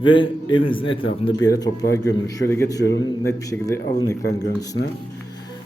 ve evinizin etrafında bir yere toprağa gömün. Şöyle getiriyorum net bir şekilde alın ekran görüntüsünü.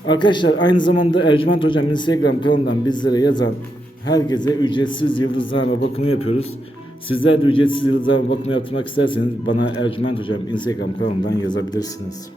Arkadaşlar aynı zamanda Ercüment Hocam Instagram kanalından bizlere yazan herkese ücretsiz yıldızlarla bakımı yapıyoruz. Sizler de ücretsiz yıldızlarla bakımı yaptırmak isterseniz bana Ercüment Hocam Instagram kanalından yazabilirsiniz.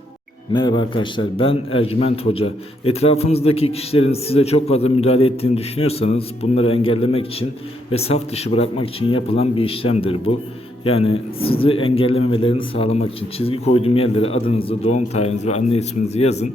Merhaba arkadaşlar ben Ercüment Hoca. Etrafınızdaki kişilerin size çok fazla müdahale ettiğini düşünüyorsanız bunları engellemek için ve saf dışı bırakmak için yapılan bir işlemdir bu. Yani sizi engellememelerini sağlamak için çizgi koyduğum yerlere adınızı, doğum tarihinizi ve anne isminizi yazın.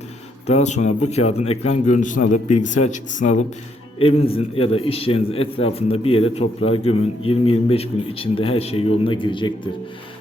Daha sonra bu kağıdın ekran görüntüsünü alıp bilgisayar çıktısını alıp evinizin ya da iş yerinizin etrafında bir yere toprağa gömün. 20-25 gün içinde her şey yoluna girecektir.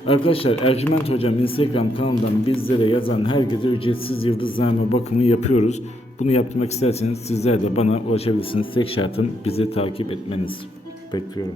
Arkadaşlar Ercüment Hocam Instagram kanalından bizlere yazan herkese ücretsiz yıldızlarma bakımı yapıyoruz. Bunu yapmak isterseniz sizler de bana ulaşabilirsiniz. Tek şartım bizi takip etmeniz. Bekliyorum.